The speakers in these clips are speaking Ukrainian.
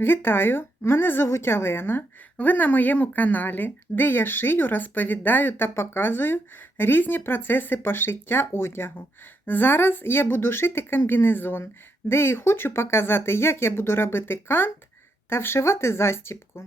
Вітаю! Мене звуть Олена. Ви на моєму каналі, де я шию, розповідаю та показую різні процеси пошиття одягу. Зараз я буду шити комбінезон, де і хочу показати, як я буду робити кант та вшивати застібку.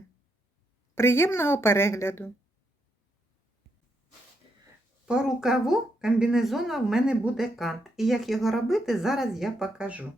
Приємного перегляду! По рукаву комбінезона в мене буде кант. І як його робити, зараз я покажу.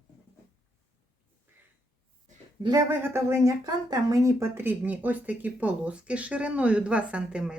Для виготовлення канта мені потрібні ось такі полоски шириною 2 см,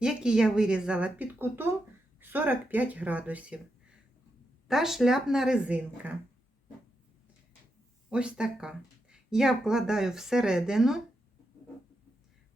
які я вирізала під кутом 45 градусів. Та шляпна резинка. Ось така. Я вкладаю всередину,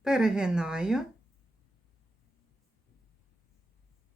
перегинаю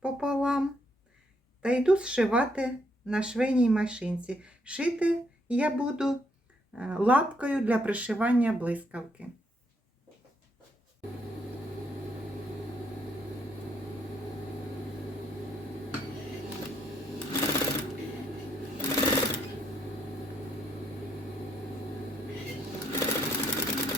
пополам та йду зшивати на швейній машинці. Шити я буду лапкою для пришивання блискавки.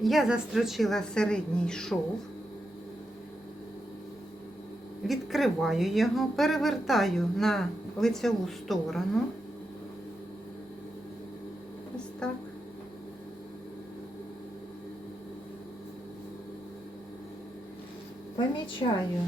Я застрочила середній шов, відкриваю його, перевертаю на лицеву сторону. Ось так. Помічаю,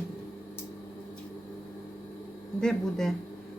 де буде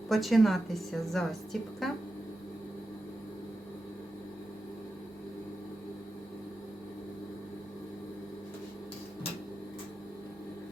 починатися застіпка.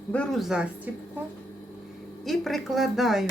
Беру застіпку і прикладаю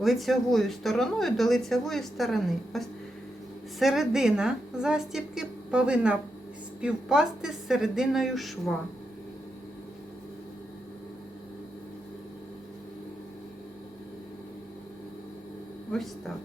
лицевою стороною до лицевої сторони. Ось середина застібки повинна співпасти з серединою шва. Ось так.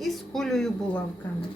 І з кулею булавками.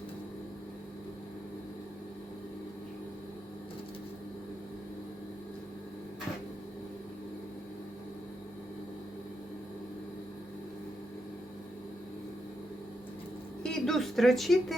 І йду строчити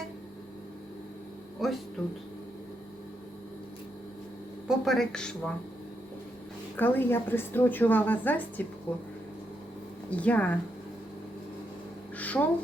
ось тут, поперек шва. Коли я пристрочувала застіпку, я шов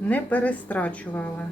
не перестрачувала.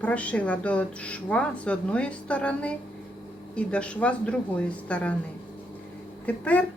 Прошила до шва з одної сторони і до шва з другої сторони. Тепер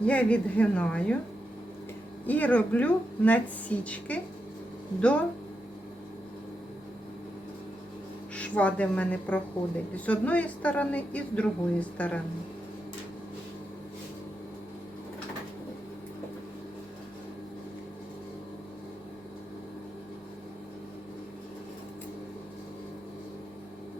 я відгинаю і роблю надсічки до шва, де в мене проходить, з одної сторони і з другої сторони.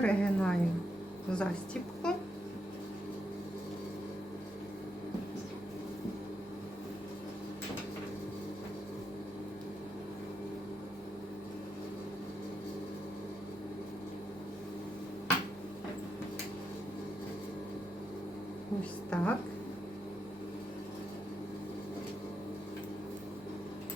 Перегинаю застіпку. Ось так.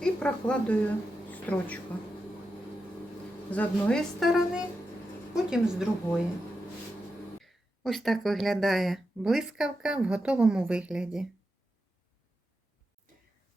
І прокладую строчку з одної сторони, потім з другої. Ось так виглядає блискавка в готовому вигляді.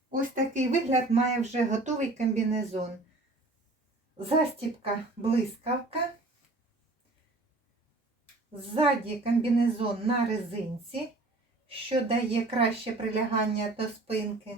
Ось такий вигляд має вже готовий комбінезон. Застіпка блискавка. Ззаді комбінезон на резинці, що дає краще прилягання до спинки.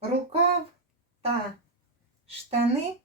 Рукав та штани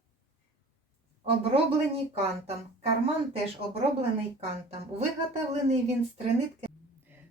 оброблені кантом. Карман теж оброблений кантом. Виготовлений він з тринитки.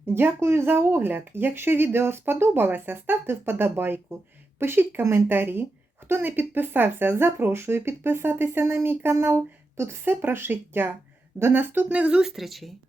Дякую за огляд. Якщо відео сподобалося, ставте вподобайку, пишіть коментарі. Хто не підписався, запрошую підписатися на мій канал. Тут все про шиття. До наступних зустрічей!